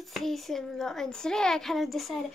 it's Jason, and today I kind of decided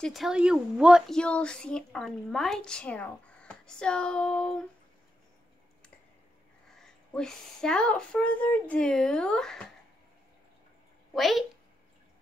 to tell you what you'll see on my channel. So, without further ado, wait,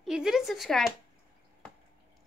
you didn't subscribe.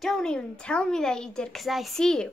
Don't even tell me that you did, because I see you.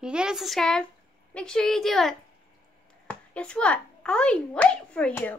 You didn't subscribe, make sure you do it. Guess what? I'll wait for you.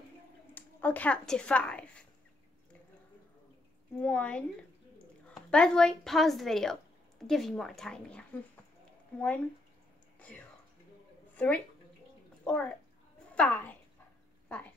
I'll count to five. One. By the way, pause the video. Give you more time, yeah. One, two, three, four, five. Five.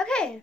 Okay.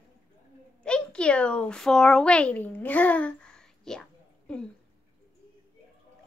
Thank you for waiting. yeah.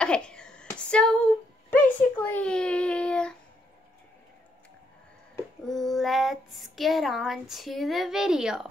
Okay. So basically let's get on to the video.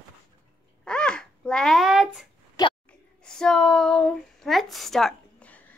Ah, let's so let's start.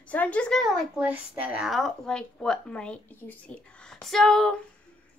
So I'm just gonna like list them out, like what might you see. So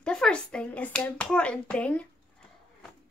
the first thing is the important thing.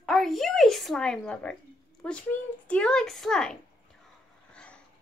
Are you a slime lover? Which means, do you like slime?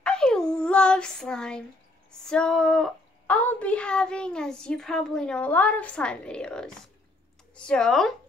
I love slime. So I'll be having, as you probably know, a lot of slime videos. So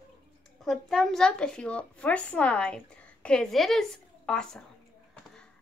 click thumbs up if you look for slime, because it is awesome.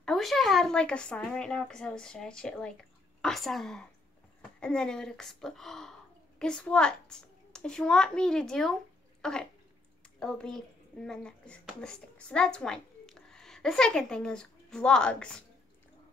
I wish I had like a slime right now because I would stretch it like awesome. And then it would explode. Guess what? If you want me to do, okay, it'll be my next listing. So that's one. The second thing is vlogs.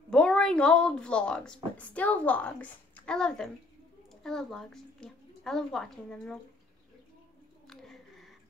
Boring old vlogs, but still vlogs. I love them. I love vlogs. Yeah, I love watching them though.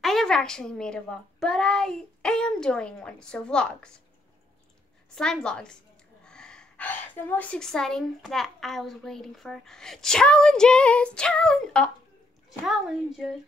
I never actually made a vlog, but I am doing one, so vlogs slime vlogs. The most exciting that I was waiting for. Challenges! Challenge! Oh, challenges.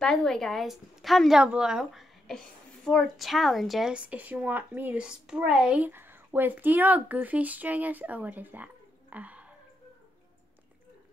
By the way, guys, comment down below if for challenges if you want me to spray with, do you know goofy string is? Oh, what is that? Uh,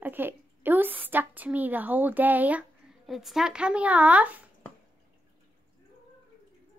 okay, it was stuck to me the whole day. It's not coming off.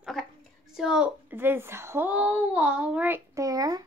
Okay. So this whole wall right there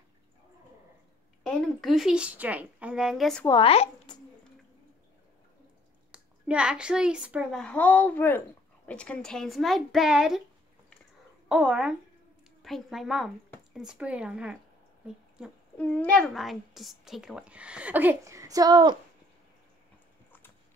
in goofy string. And then guess what? No, actually spray my whole room, which contains my bed, or prank my mom and spray it on her. No, never mind. Just take it away. Okay, so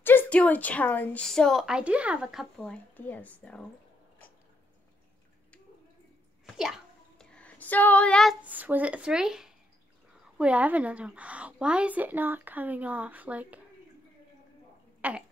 just do a challenge. So I do have a couple ideas though. Yeah. So that's, was it three? Wait, I have another one. Why is it not coming off? Like, okay.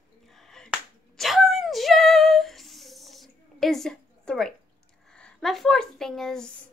Challenges is three. My fourth thing is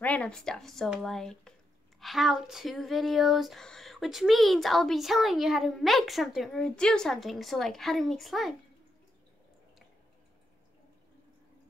random stuff. So like how-to videos, which means I'll be telling you how to make something or do something. So like how to make slime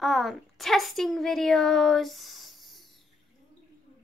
um, testing videos.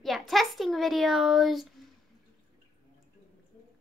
Yeah, testing videos.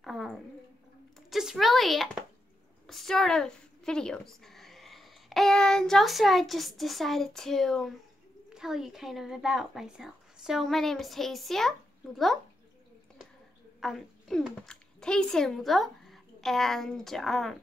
Um, just really sort of videos. And also, I just decided to tell you kind of about myself. So, my name is Tasia Mudlo. Um, Tasia Mudlo. And, um,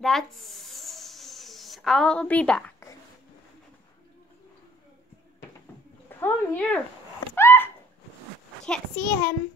that's, I'll be back. Come here. Ah! Can't see him.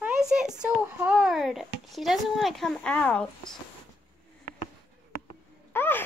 Why is it so hard? He doesn't want to come out. Ah.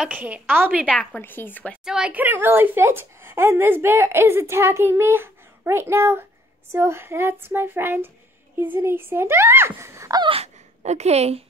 Okay, I'll be back when he's with. So I couldn't really fit, and this bear is attacking me right now. So that's my friend. He's in a sand. Ah! Oh! Okay.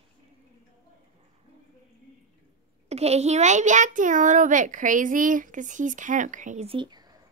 Okay, he might be acting a little bit crazy because he's kind of crazy.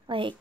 Like,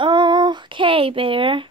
okay, bear.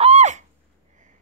Ah!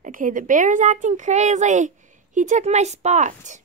Okay, the bear is acting crazy. He took my spot.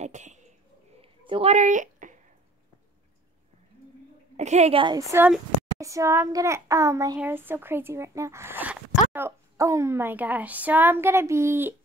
Okay. So what are you? Okay, guys. So I'm so I'm gonna. Oh, my hair is so crazy right now. Oh, oh my gosh. So I'm gonna be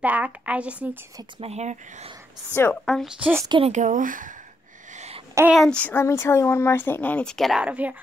back. I just need to fix my hair. So I'm just gonna go. And let me tell you one more thing. I need to get out of here.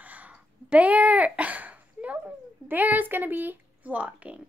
Bear, no, Bear is gonna be vlogging.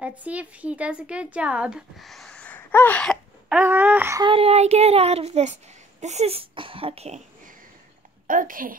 Let's see if he does a good job. Uh, uh, how do I get out of this? This is. Okay. Okay.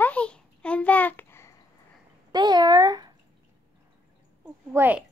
Hey, I'm back. Bear. Wait.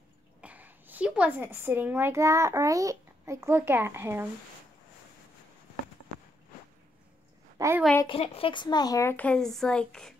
He wasn't sitting like that, right? Like, look at him. By the way, I couldn't fix my hair because, like,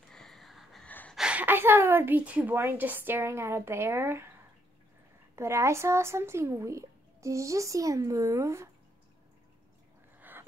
I thought it would be too boring just staring at a bear. But I saw something weird. Did you just see him move?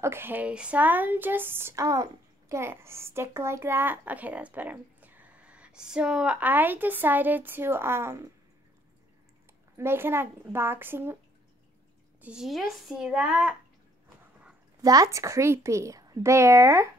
Okay, so I'm just, um, gonna stick like that. Okay, that's better. So I decided to um make an unboxing. Did you just see that? That's creepy. Bear,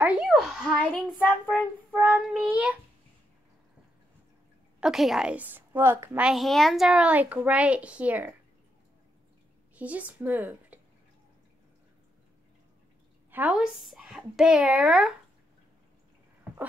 are you hiding something from me? Okay, guys, look, my hands are like right here. He just moved. How is Bear? Ugh.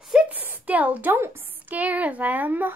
Sit still. Don't scare them.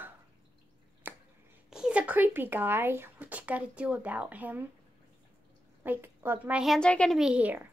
He's a creepy guy. What you gotta do about him? Like, look, my hands are gonna be here.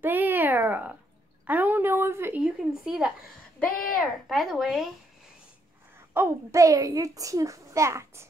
Bear. I don't know if you can see that. Bear, by the way. Oh, Bear, you're too fat.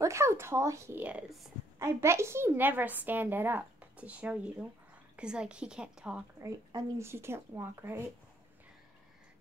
Look how tall he is. I bet he never standed up to show you. Because, like, he can't talk, right? I mean, he can't walk, right?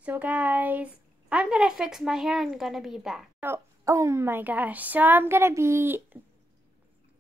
So, guys, I'm to fix my hair and to be back. Oh, oh my gosh. So, I'm to be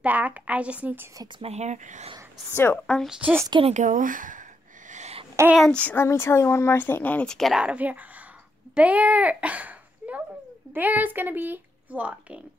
back. I just need to fix my hair. So, I'm just to go. And let me tell you one more thing. I need to get out of here. Bear, no, Bear is to be vlogging.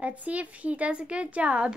Let's see if he does a good job.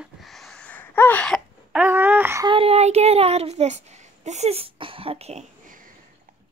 Uh, uh, how do I get out of this? This is. Okay.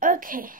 Okay.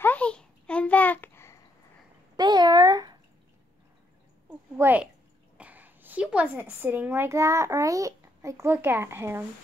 Hey, I'm back. Bear. Wait. He wasn't sitting like that, right? Like, look at him.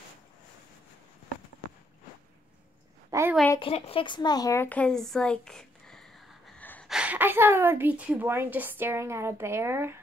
By the way, I couldn't fix my hair because, like, I thought it would be too boring just staring at a bear.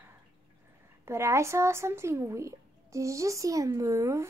But I saw something weird. Did you just see him move?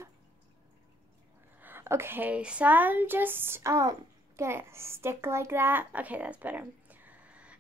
Okay, so I'm just, um, gonna stick like that. Okay, that's better.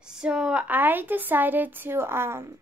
So I decided to um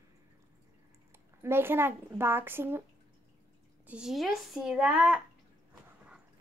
make an unboxing. Did you just see that?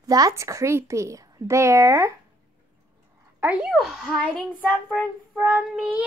That's creepy. Bear, are you hiding something from me?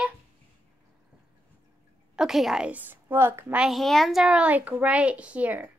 Okay, guys, look, my hands are like right here.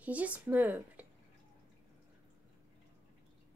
He just moved.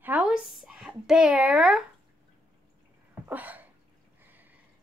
How is Bear? Ugh.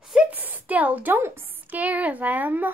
Sit still. Don't scare them.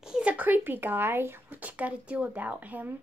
He's a creepy guy. What you gotta do about him?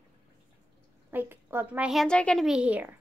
Like, look, my hands are gonna be here.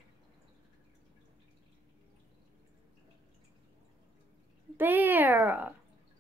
Bear.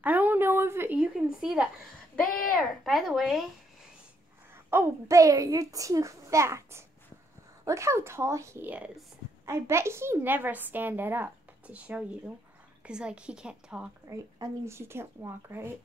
I don't know if you can see that. Bear, by the way. Oh, Bear, you're too fat. Look how tall he is. I bet he never standed up to show you. Because, like, he can't talk, right? I mean, he can't walk, right?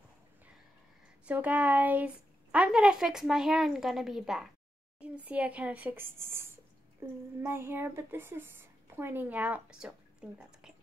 So, guys, I'm to fix my hair and to be back. You can see I kind of fixed my hair, but this is pointing out, so I think that's okay.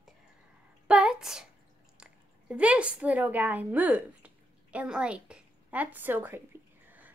But this little guy moved. And like, that's so creepy.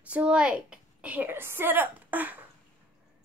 So like, here, sit up.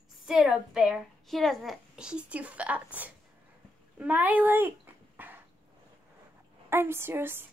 Sit up, bear. He doesn't, he's too fat. My like, I'm serious.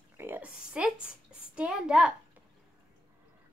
Sit, stand up.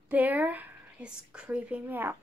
Bear is creeping me out.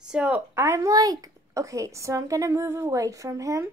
So I'm like, okay, so I'm gonna move away from him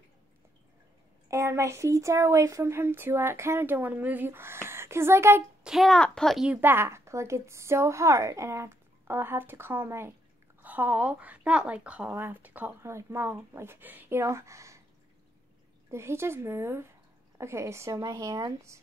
and my feet are away from him too. I kind of don't want to move you because like I cannot put you back. Like it's so hard and I have, I'll have to call my call, not like call, I have to call her like mom, like, you know. Did he just move? Okay, so my hands.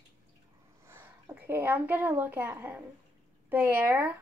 Okay, I'm gonna look at him. Bear.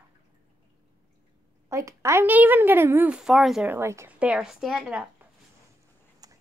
Like, I'm even gonna move farther. Like, bear, stand up.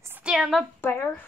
Stand up, bear.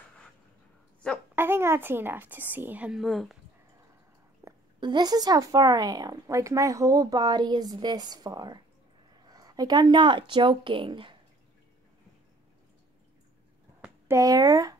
So I think that's enough to see him move. This is how far I am. Like my whole body is this far. Like I'm not joking. Bear.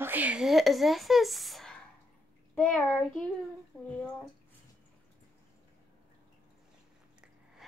Okay, th this is... Bear, are you real?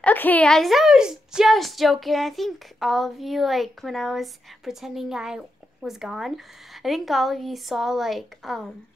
Okay, I was just joking. I think all of you, like, when I was pretending I was gone. I think all of you saw like um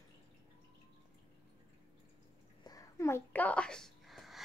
Oh my gosh.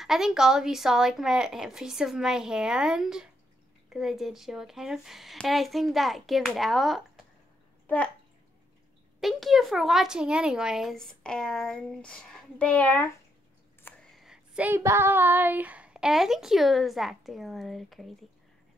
I think all of you saw like my piece of my hand because I did show it kind of and I think that give it out. But thank you for watching anyways and there say bye. And I think he was acting a little crazy.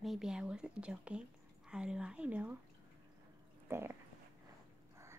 Maybe I wasn't joking. How do I know? there.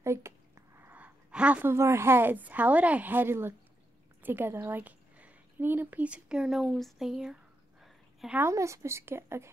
Like half of our heads. How would our head look together? Like you need a piece of your nose there. And how am I supposed to get okay.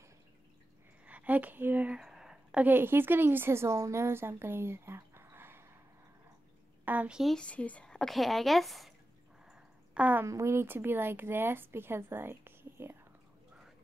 Okay, okay, he's gonna use his little nose, I'm gonna use that. Um, he needs to okay, I guess, um, we need to be like this, because, like, yeah,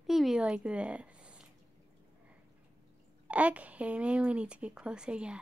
maybe like this. Okay, maybe we need to get closer. Yeah,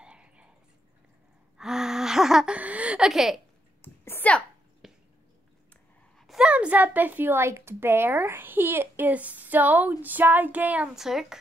there it is. okay, so thumbs up if you liked Bear. He is so gigantic.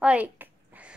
Like,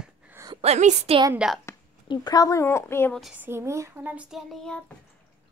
let me stand up. You probably won't be able to see me when I'm standing up,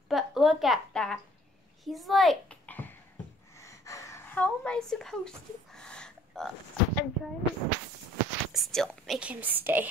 but look at that. He's like, how am I supposed to? Uh, I'm trying to still make him stay.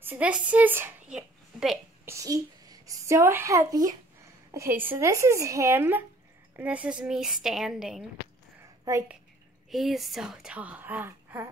So this is, but he so heavy. Okay, so this is him, and this is me standing. Like, he's so tall. Huh?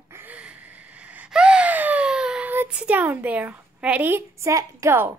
Let's sit down there. Ready, set, go.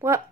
Well,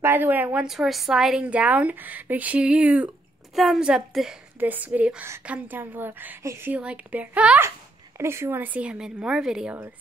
by the way, once we're sliding down, make sure you thumbs up this video. Comment down below if you liked Bear. Ah! and if you want to see him in more videos.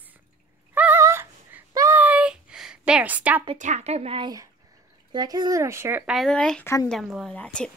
Ah, bye! There, stop attacking me. You like his little shirt, by the way? Comment down below that, too.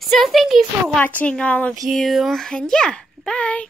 So, thank you for watching, all of you. And, yeah, bye.